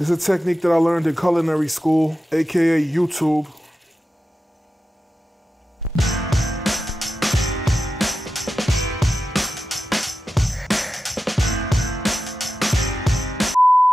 It's a technique that I learned in culinary school, AKA YouTube.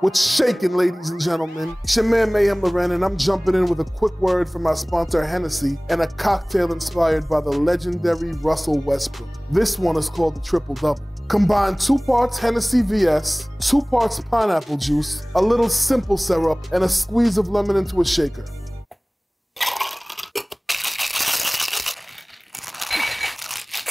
What's shaking, ladies and gentlemen? It's your man Meyhem Lauren, and I'm jumping in with a quick word from my sponsor Hennessy and a cocktail inspired by the legendary Russell Westbrook. This one is called the Triple Double. Combine two parts Hennessy VS, two parts pineapple juice, a little simple syrup, and a squeeze of lemon into a shaker.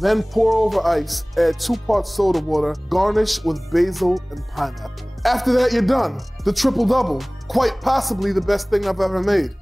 Then pour over ice, add two parts soda water, garnish with basil and pineapple. After that, you're done. The triple double, quite possibly the best thing I've ever made.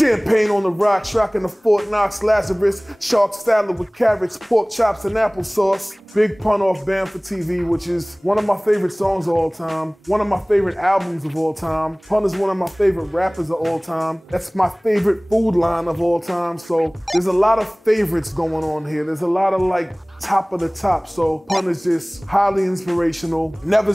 Champagne on the rocks, rocking the Fort Knox Lazarus, shark salad with carrots, pork chops, and applesauce. Big pun off Banned from TV, which is one of my favorite songs of all time, one of my favorite albums of all time. Pun is one of my favorite rappers of all time. That's my favorite food line of all time. So there's a lot of favorites going on here. There's a lot of like top of the top. So Pun is just highly inspirational. Never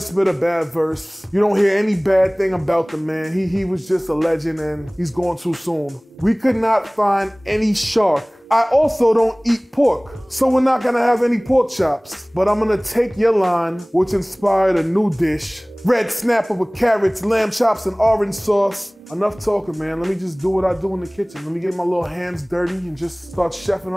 spit a bad verse. You don't hear any bad thing about the man. He he was just a legend and he's gone too soon. We could not find any shark. I also don't eat pork, so we're not gonna have any pork chops. But I'm gonna take your line, which inspired a new dish. Red snapper with carrots, lamb chops, and orange sauce. Enough talking, man. Let me just do what I do in the kitchen. Let me get my little hands dirty and just start chefing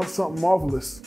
up something marvelous.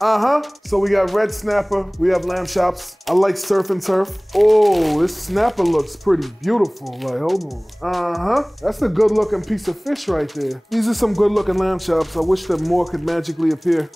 Uh-huh. So we got red snapper, we have lamb chops. I like surf and turf. Oh, this snapper looks pretty beautiful. Like, hold on. Uh-huh. That's a good looking piece of fish right there. These are some good looking lamb chops. I wish that more could magically appear.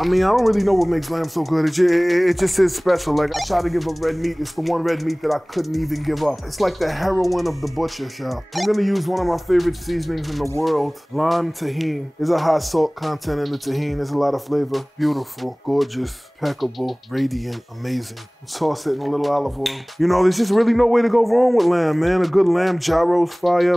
I mean, I don't really know what makes lamb so good. It just, it just is special. Like, I try to give up red meat. It's the one red meat that I couldn't even give up. It's like the heroin of the butcher shop. I'm gonna use one of my favorite seasonings in the world, lime Tajin. There's a high salt content in the Tajin. There's a lot of flavor. Beautiful, gorgeous, impeccable, radiant, amazing. Toss it in a little olive oil. You know, there's just really no way to go wrong with lamb, man. A good lamb gyros fire,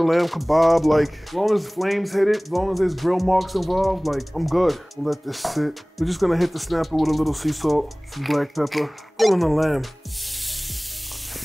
lamb kebab. Like, as long as flames hit it, as long as there's grill marks involved, like, I'm good. We'll let this sit. We're just gonna hit the snapper with a little sea salt, some black pepper, grilling the lamb.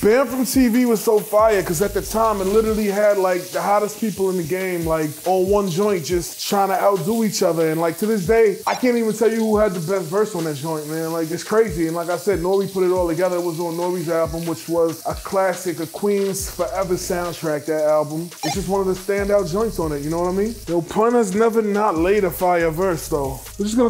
Banned from TV was so fire because at the time it literally had like the hottest people in the game like on one joint just trying to outdo each other. And like to this day, I can't even tell you who had the best verse on that joint, man. Like it's crazy. And like I said, N.O.R.E. put it all together. It was on N.O.R.E.'s album, which was a classic, a Queen's Forever soundtrack, that album. It's just one of the standout joints on it, you know what I mean? Yo, Pun has never not laid a fire verse though. We're just gonna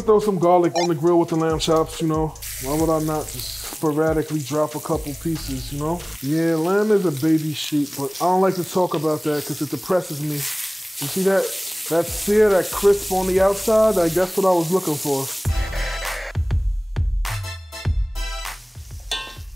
throw some garlic on the grill with the lamb chops, you know. Why would I not just sporadically drop a couple pieces, you know? Yeah, lamb is a baby sheep, but I don't like to talk about that because it depresses me. You see that? That sear, that crisp on the outside, like that's what I was looking for.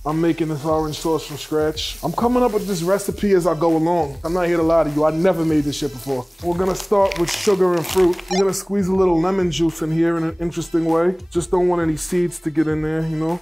I'm making this orange sauce from scratch. I'm coming up with this recipe as I go along. I'm not here to lie to you. I never made this shit before. We're gonna start with sugar and fruit. We're gonna squeeze a little lemon juice in here in an interesting way. Just don't want any seeds to get in there, you know?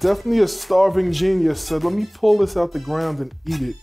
Definitely a starving genius said, let me pull this out the ground and eat it.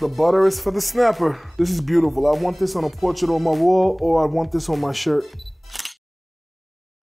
The butter is for the snapper. This is beautiful. I want this on a portrait on my wall or I want this on my shirt.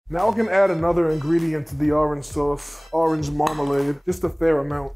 Now I can add another ingredient to the orange sauce, orange marmalade, just a fair amount.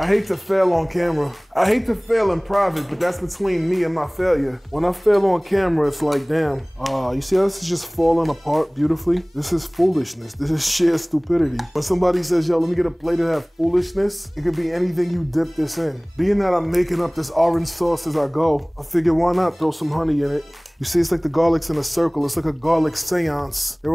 I hate to fail on camera. I hate to fail in private, but that's between me and my failure. When I fail on camera, it's like, damn, uh, you see how this is just falling apart beautifully? This is foolishness. This is sheer stupidity. When somebody says, yo, let me get a plate of that foolishness, it could be anything you dip this in. Being that I'm making up this orange sauce as I go, I figure why not throw some honey in it. You see, it's like the garlic's in a circle. It's like a garlic seance. They're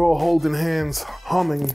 all holding hands, humming.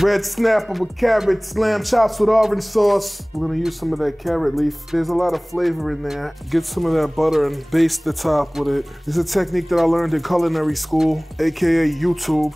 Red snapper with carrots, lamb chops with orange sauce. We're gonna use some of that carrot leaf. There's a lot of flavor in there. Get some of that butter and baste the top with it. It's a technique that I learned in culinary school, AKA YouTube.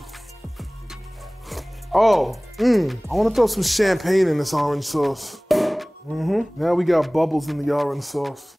Oh, mmm, I wanna throw some champagne in this orange sauce. Mm-hmm. Now we got bubbles in the orange sauce.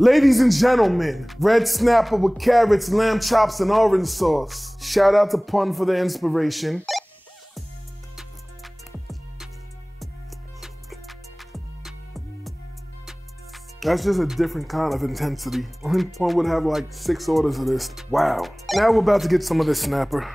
Ladies and gentlemen, red snapper with carrots, lamb chops, and orange sauce. Shout out to Pun for the inspiration. That's just a different kind of intensity. I think Pun would have like six orders of this. Wow. Now we're about to get some of this snapper.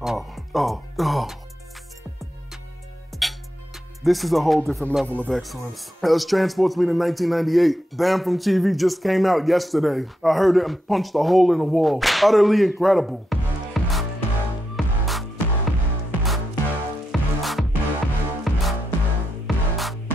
Oh, oh, oh. This is a whole different level of excellence. It transports me to 1998. Banned from TV just came out yesterday. I heard it and punched a hole in the wall. Utterly incredible.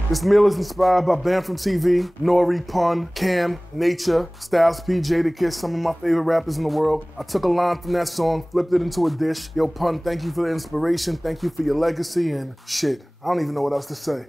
This meal is inspired by Banned from TV, N.O.R.E., Pun, Cam, Nature, Styles P, Jadakiss, some of my favorite rappers in the world. I took a line from that song, flipped it into a dish. Yo, Pun, thank you for the inspiration, thank you for your legacy, and shit, I don't even know what else to say.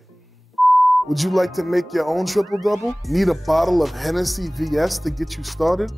Would you like to make your own triple double? Need a bottle of Hennessy VS to get you started?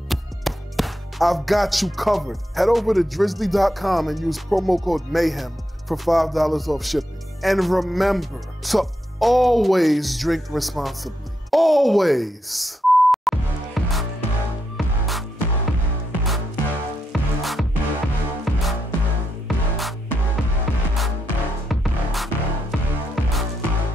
I've got you covered. Head over to drizly.com and use promo code MEYHEM for $5 off shipping. And remember to always drink responsibly. Always.